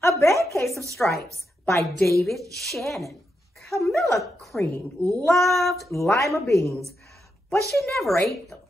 A Bad Case of Stripes by David Shannon. Camilla Cream loved lima beans, but she never ate them.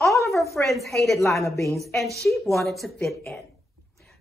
All of her friends hated lima beans and she wanted to fit in.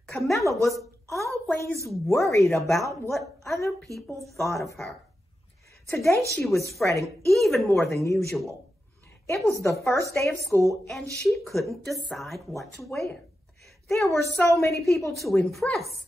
Camilla was always worried about what other people thought of her. Today she was fretting even more than usual. It was the first day of school and she couldn't decide what to wear. There were so many people to impress.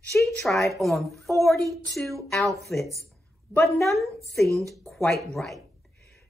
She tried on 42 outfits, but none seemed quite right.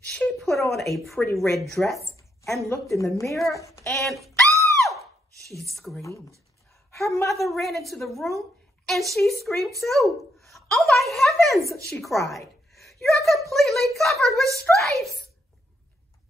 She put on a pretty red dress and looked in the mirror and, oh! She screamed. Her mother ran into the room and she screamed too. Oh my heavens, she cried. You're completely covered with stripes.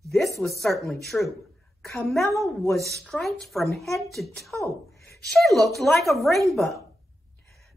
This was certainly true. Camilla was striped from head to toe. She looked like a rainbow.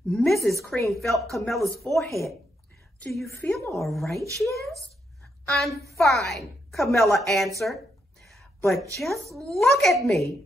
Mrs. Cream felt Camilla's forehead. Do you feel all right, she asked. I'm fine, Camilla answered. But just look at me.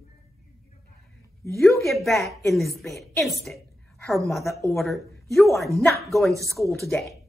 You get back in this bed instant, her mother ordered. You are not going to school today.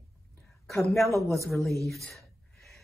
Camilla was relieved.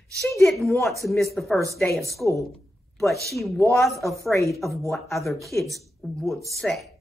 She didn't want to miss the first day of school, but she was afraid of what other kids would say.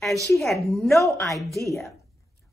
And she had no idea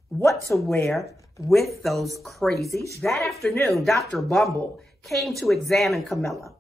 what to wear with those crazy. That afternoon, Dr. Bumble came to examine Camilla.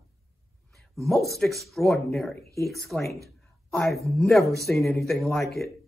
Most extraordinary, he exclaimed. I've never seen anything like it.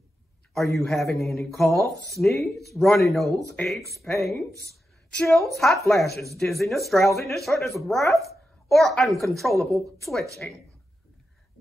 Are you having any cough, sneeze, runny nose, aches, pains, chills, hot flashes, dizziness, drowsiness, shortness of breath, or uncontrollable twitching?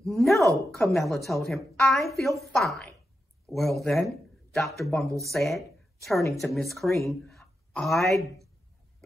No, Camilla told him. I feel fine. Well then, Dr. Bumble said, turning to Miss Cream, I,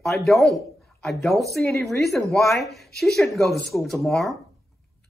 I don't. I don't see any reason why she shouldn't go to school tomorrow.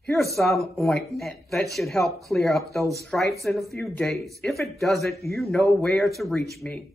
Here's some ointment that should help clear up those stripes in a few days. If it doesn't, you know where to reach me.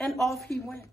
And off he went.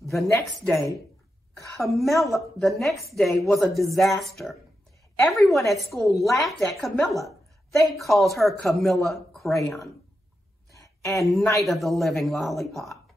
The next day, Camilla, the next day was a disaster. Everyone at school laughed at Camilla. They called her Camilla Crayon and Night of the Living Lollipop.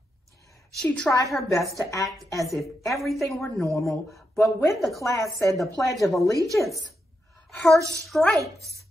She tried her best to act as if everything were normal, but when the class said the Pledge of Allegiance, her stripes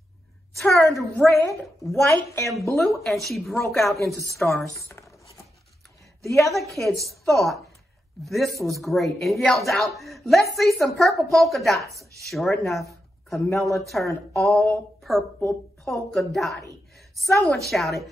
turned red, white, and blue, and she broke out into stars. The other kids thought this was great and yelled out, let's see some purple polka dots. Sure enough, Camilla turned all purple polka dotty. Someone shouted,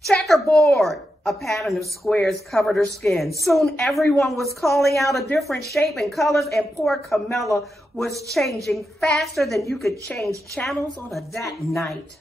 checkerboard. A pattern of squares covered her skin. Soon everyone was calling out a different shape and colors and poor Camilla was changing faster than you could change channels on a that night.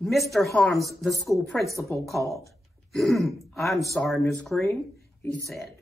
Mr. Harms, the school principal, called. I'm sorry, Miss Cream, he said.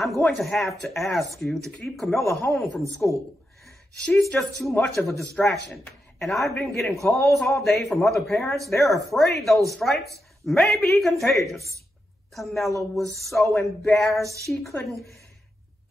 I'm going to have to ask you to keep Camilla home from school. She's just too much of a distraction. And I've been getting calls all day from other parents. They're afraid those stripes may be contagious. Camilla was so embarrassed. She couldn't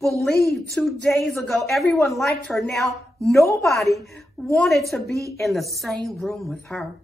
believe two days ago everyone liked her. Now nobody wanted to be in the same room with her.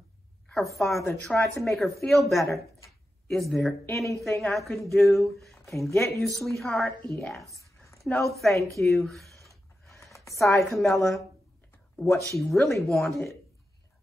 Her father tried to make her feel better. Is there anything I can do? Can get you, sweetheart? He asked. No, thank you, sighed Camilla. What she really wanted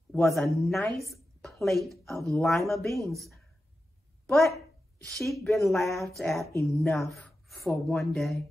was a nice plate of lima beans. But she'd been laughed at enough for one day.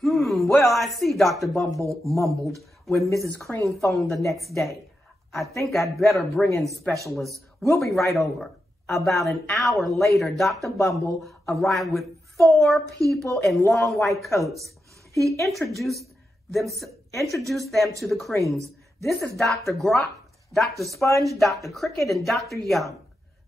Hmm, well, I see, Dr. Bumble mumbled when Mrs. Cream phoned the next day. I think I'd better bring in specialists. We'll be right over. About an hour later, Dr. Bumble arrived with four people in long white coats. He introduced them, introduced them to the creams. This is Dr. Grop, Dr. Sponge, Dr. Cricket, and Dr. Young.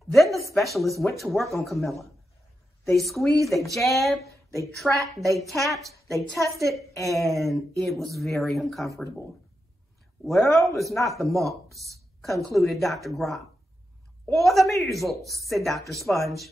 Then the specialist went to work on Camilla. They squeezed, they jabbed, they trapped, they tapped, they tested, and it was very uncomfortable. Well, it's not the mumps, concluded Dr. Grop. Or the measles, said Dr. Sponge.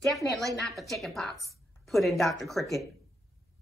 Definitely not the chicken pox, put in Dr. Cricket.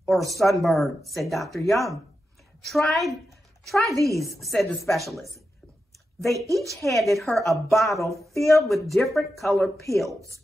Or sunburn, said Dr. Young. Try, try these, said the specialist. They each handed her a bottle filled with different colored pills.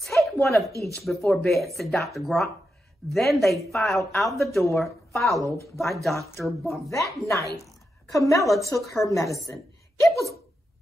Take one of each before bed, said Dr. Grop. Then they filed out the door, followed by Dr. Bump. That night, Camilla took her medicine. It was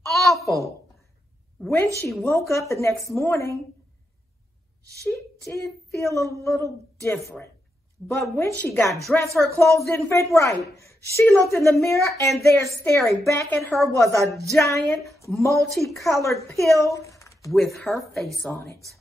awful. When she woke up the next morning, she did feel a little different. But when she got dressed, her clothes didn't fit right. She looked in the mirror and there staring back at her was a giant multicolored pill with her face on it.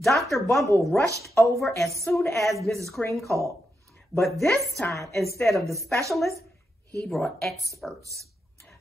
Dr. Bumble rushed over as soon as Mrs. Cream called. But this time, instead of the specialist, he brought experts.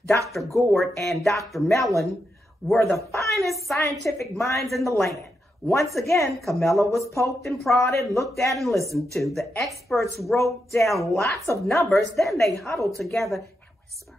Dr. Gord and Dr. Mellon were the finest scientific minds in the land. Once again, Camilla was poked and prodded, looked at and listened to. The experts wrote down lots of numbers, then they huddled together and whispered.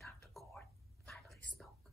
Dr. Gord finally spoke.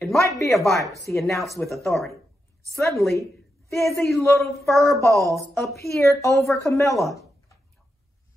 It might be a virus, he announced with authority. Suddenly, fizzy little fur balls appeared over Camilla.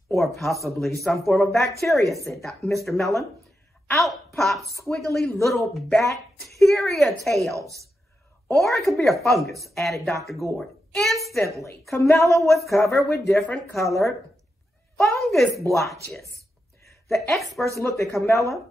Or possibly some form of bacteria, said Mr. Mellon. Out popped squiggly little bacteria tails. Or it could be a fungus, added Dr. Gord. Instantly, Camilla was covered with different colored fungus blotches. The experts looked at Camilla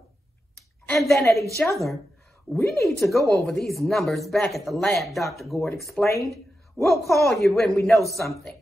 and then at each other we need to go over these numbers back at the lab, Dr. Gord explained. We'll call you when we know something.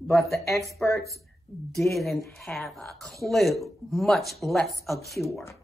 But the experts didn't have a clue, much less a cure.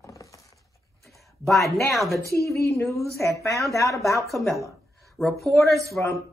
By now, the TV news had found out about Camilla. Reporters from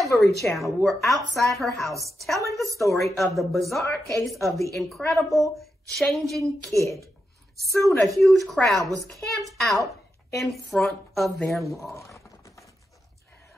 every channel were outside her house telling the story of the bizarre case of the incredible changing kid. Soon, a huge crowd was camped out in front of their lawn.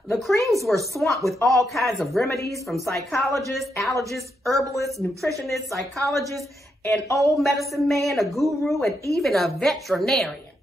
The creams were swamped with all kinds of remedies from psychologists, allergists, herbalists, nutritionists, psychologists, an old medicine man, a guru, and even a veterinarian.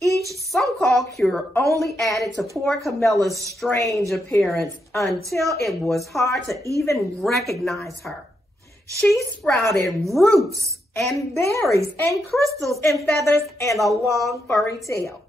Each so-called cure only added to poor Camilla's strange appearance until it was hard to even recognize her. She sprouted roots and berries and crystals and feathers and a long furry tail.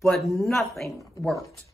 But nothing worked.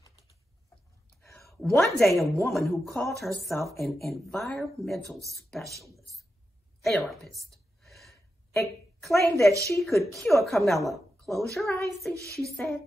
One day, a woman who called herself an environmental specialist, therapist, claimed that she could cure Camilla. Close your eyes, she said.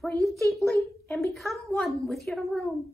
Breathe deeply and become one with your room.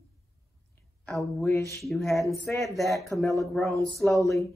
I wish you hadn't said that, Camilla groaned slowly.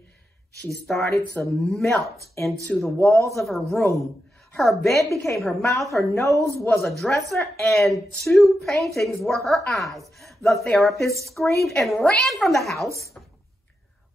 She started to melt into the walls of her room. Her bed became her mouth, her nose was a dresser, and two paintings were her eyes. The therapist screamed and ran from the house.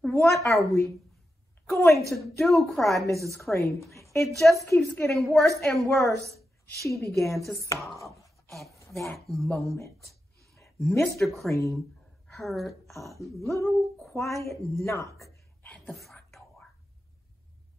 What are we going to do? cried Mrs. Cream. It just keeps getting worse and worse. She began to sob at that moment. Mr. Cream heard a little quiet knock at the front door.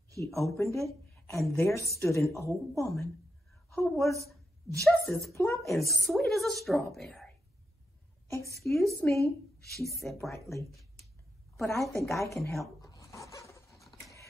he opened it, and there stood an old woman who was just as plump and sweet as a strawberry. Excuse me, she said brightly, but I think I can help.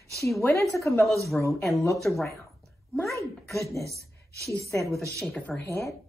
She went into Camilla's room and looked around. My goodness, she said with a shake of her head.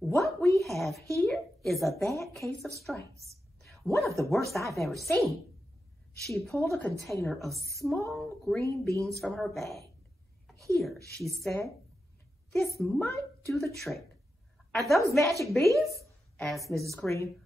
What we have here is a bad case of stripes. One of the worst I've ever seen. She pulled a container of small green beans from her bag. Here, she said, this might do the trick. Are those magic beans? asked Mrs. Cream.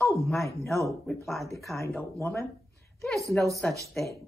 Oh, my, no, replied the kind old woman. There's no such thing.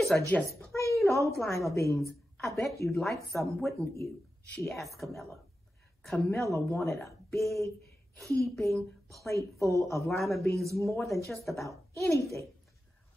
These are just plain old lima beans. I bet you'd like some, wouldn't you? She asked Camilla. Camilla wanted a big, heaping plateful of lima beans more than just about anything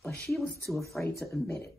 but she was too afraid to admit it.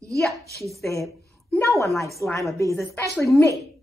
Yep, she said, no one likes lima beans, especially me.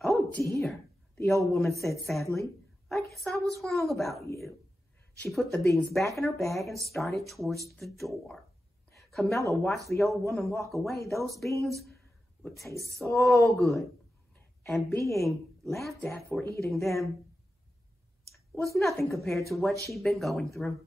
Oh dear, the old woman said sadly. I guess I was wrong about you. She put the beans back in her bag and started towards the door. Camilla watched the old woman walk away. Those beans would taste so good. And being laughed at for eating them was nothing compared to what she'd been going through.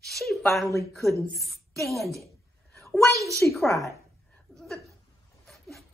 She finally couldn't stand it. Wait, she cried.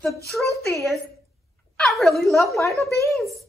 The, truth is, I really love lima beans.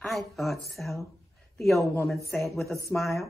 I thought so, the old woman said with a smile.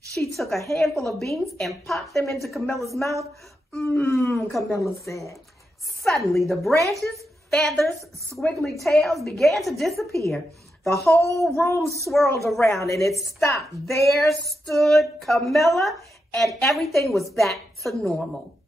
She took a handful of beans and popped them into Camilla's mouth. Mmm, Camilla said. Suddenly, the branches, feathers, squiggly tails began to disappear. The whole room swirled around and it stopped. There stood Camilla and everything was back to normal.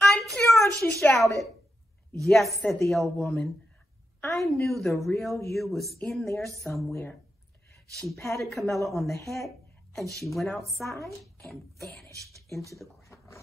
I'm cured, she shouted. Yes, said the old woman. I knew the real you was in there somewhere. She patted Camilla on the head and she went outside and vanished into the crowd.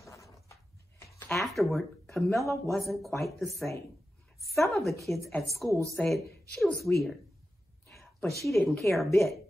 Afterward, Camilla wasn't quite the same. Some of the kids at school said she was weird, but she didn't care a bit.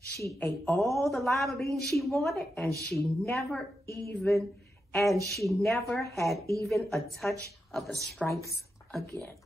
She ate all the lima beans she wanted and she never even, and she never had even a touch of the stripes again.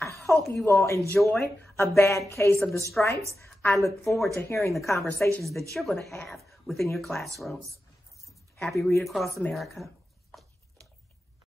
I hope you all enjoy a bad case of the stripes. I look forward to hearing the conversations that you're going to have within your classrooms. Happy Read Across America.